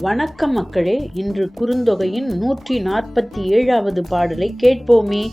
வணக்கம் மக்களே இன்று குறுந்தொகையின் நூற்றி நாற்பத்தி ஏழாவது பாடலை கேட்போமே.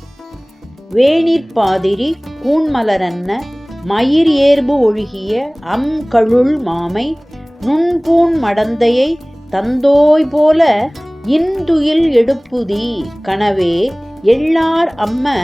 வேணிற் பாதிரி கூண்மலரன்ன மயிர் ஏர்பு ஒழுகிய அம் கழுள் மாமை நுண்பூண் மடந்தையை தந்தோய் போல இந்துயில் எடுப்புதி கனவே எல்லார் அம்ம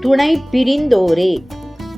துணை பிரிந்தோரே.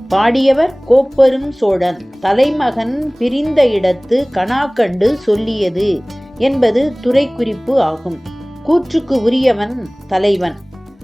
பாடியவர் கோப்பெரும் சோழன் தலைமகன் பிரிந்த இடத்து கணாக்கண்டு சொல்லியது. என்பது துறை குறிப்பு ஆகும். கூற்றுக்கு உரியவன் தலைவன்.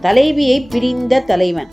தலைவியை பிரிந்த தலைவன்.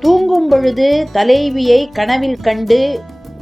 தூங்கும் பொழுது தலைவியை கனவில் கண்டு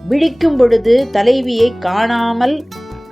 விழிக்கும் பொழுது தலைவியை காணாமல்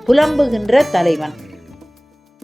புலம்புகின்ற தலைவன்.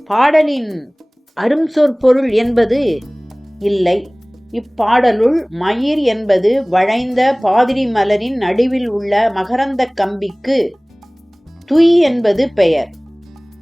பாடலின் அரும் சொற்பொருள் என்பது இல்லை. இப்பாடலுள் மயிர் என்பது வளைந்த பாதிரி மலரின் நடுவில் உள்ள மகரந்த கம்பிக்கு துய் என்பது பெயர்.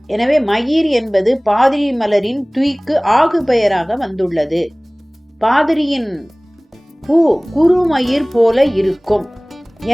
எனவே மயிர் என்பது பாதிரி மலரின் துய்க்கு ஆகு பெயராக வந்துள்ளது. பாதிரியின் பூ குறுமயிர் போல இருக்கும்.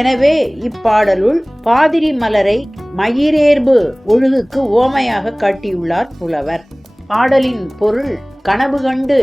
எனவே இப்பாடலுள் பாதிரி மலரை மயிரேர்பு ஒழுகுக்கு ஓமையாக காட்டியுள்ளார் புலவர். பாடலின் பொருள் கனவு கண்டு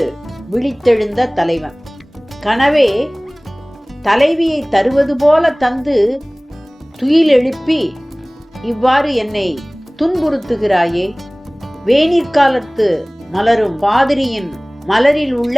விழித்தெழுந்த தலைவன். கனவே தலைவியை தருவது போல தந்து துயில் எழுப்பி இவ்வாறு என்னை துன்புறுத்துகிறாயே. வேநீர்காலத்து மலரும் பாதிரியின் மலரில் உள்ள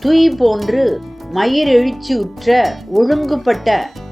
துய் போன்று மயிர் எழுச்சி உற்ற ஒழுங்குபட்ட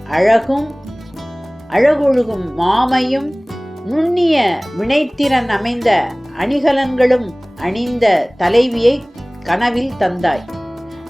அழகும் அழகொழுகும் மாமையும் நுண்ணிய வினைத்திறன் அமைந்த அணிகலன்களும் அணிந்த தலைவியை கனவில் தந்தாய்.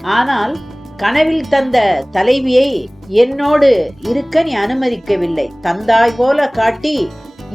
ஆனால் கனவில் தந்த தலைவியை என்னோடு இருக்க நீ அனுமதிக்கவில்லை. தந்தாய் போல காட்டி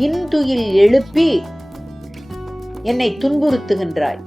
இன்துயில் எழுப்பி என்னை துன்புறுத்துகின்றாய்.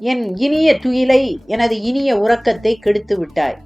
என் இனிய துயிலை எனது இனிய உறக்கத்தை கெடுத்து விட்டாய்.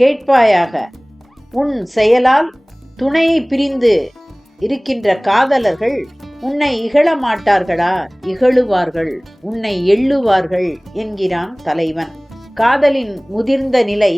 கேட்பாயாக உன் செயலால் துணையை பிரிந்து இருக்கின்ற காதலர்கள் உன்னை இகழ மாட்டார்களா? இகழுவார்கள் உன்னை எள்ளுவார்கள் என்கிறான் தலைவன். காதலின் முதிர்ந்த நிலை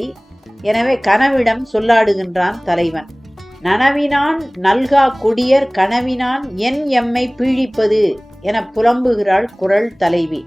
எனவே கனவிடம் சொல்லாடுகின்றான் தலைவன். நனவினான் நல்கா கொடியர் கனவினான் என் எம்மை பீழிப்பது என புலம்புகிறாள் குரல் தலைவி.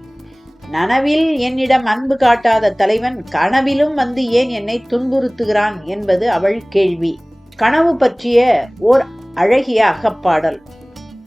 நனவில் என்னிடம் அன்பு காட்டாத தலைவன் கனவிலும் வந்து ஏன் என்னை துன்புறுத்துகிறான் என்பது அவள் கேள்வி. கனவு பற்றிய ஓர் அழகிய அகப்பாடல்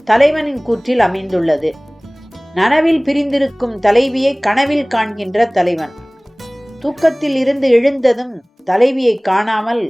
தலைவனின் கூற்றில் அமைந்துள்ளது. நனவில் பிரிந்திருக்கும் தலைவியை கனவில் காண்கின்ற தலைவன். தூக்கத்தில் இருந்து எழுந்ததும் தலைவியை காணாமல்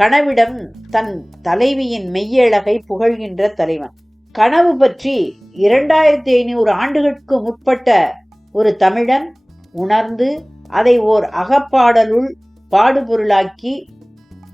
கனவிடம் தன் தலைவியின் மெய்யழகை புகழ்கின்ற தலைவன். கனவு பற்றி இரண்டாயிரத்தி ஐநூறு ஆண்டுகளுக்கு முற்பட்ட ஒரு தமிழன் உணர்ந்து அதை ஓர் அகப்பாடலுள் பாடுபொருளாக்கி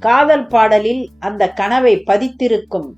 காதல் பாடலில் அந்த கனவை பதித்திருக்கும்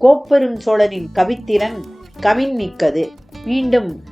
கோப்பெரும் சோழனின் கவித்திறன் கவின்மிக்கது மீண்டும்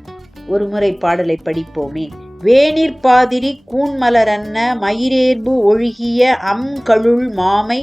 ஒரு முறை பாடலை படிப்போமே. வேணிற் பாதிரி கூண்மலரன்ன மயிரேர்பு ஒழுகிய அம் கழுள் மாமை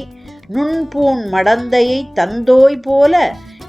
நுண்பூன் மடந்தையை தந்தோய் போல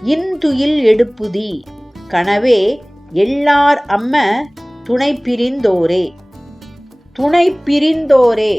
இன்துயில் எடுப்புதி. கனவே எல்லார் அம்ம துணை பிரிந்தோரே துணை பிரிந்தோரே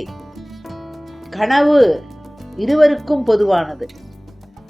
கனவு இருவருக்கும் பொதுவானது.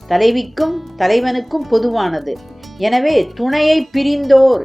தலைவிக்கும் தலைவனுக்கும் பொதுவானது. எனவே துணையை பிரிந்தோர்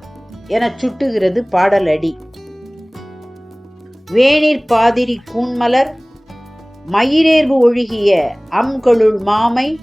என சுட்டுகிறது பாடலடி. வேணிற் பாதிரி கூண்மலர் மயிரேர்வு ஒழுகிய அம்களுள் மாமை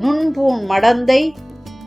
நுண்பூண் மடந்தை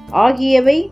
ஆகியவை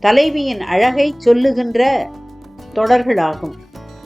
தலைவியின் அழகை சொல்லுகின்ற தொடர்களாகும்.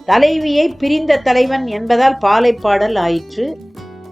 தலைவியை பிரிந்த தலைவன் என்பதால் பாலை பாடல் ஆயிற்று.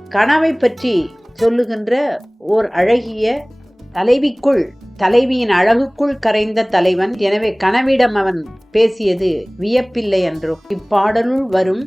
கனவை பற்றி சொல்லுகின்ற ஓர் அழகிய தலைவிக்குள் தலைவியின் அழகுக்குள் கரைந்த தலைவன். எனவே கனவிடம் அவன் பேசியது வியப்பில்லை என்றோ இப்பாடலுள் வரும்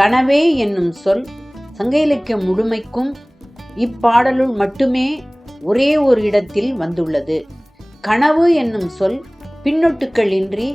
கனவே என்னும் சொல் சங்க இலக்கியம் முழுமைக்கும் இப்பாடலுள் மட்டுமே ஒரே ஒரு இடத்தில் வந்துள்ளது. கனவு என்னும் சொல் பின்னொட்டுக்களின்றி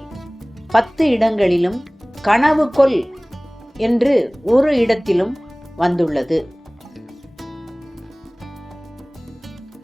பத்து இடங்களிலும் கனவு கொல் என்று ஒரு இடத்திலும் வந்துள்ளது.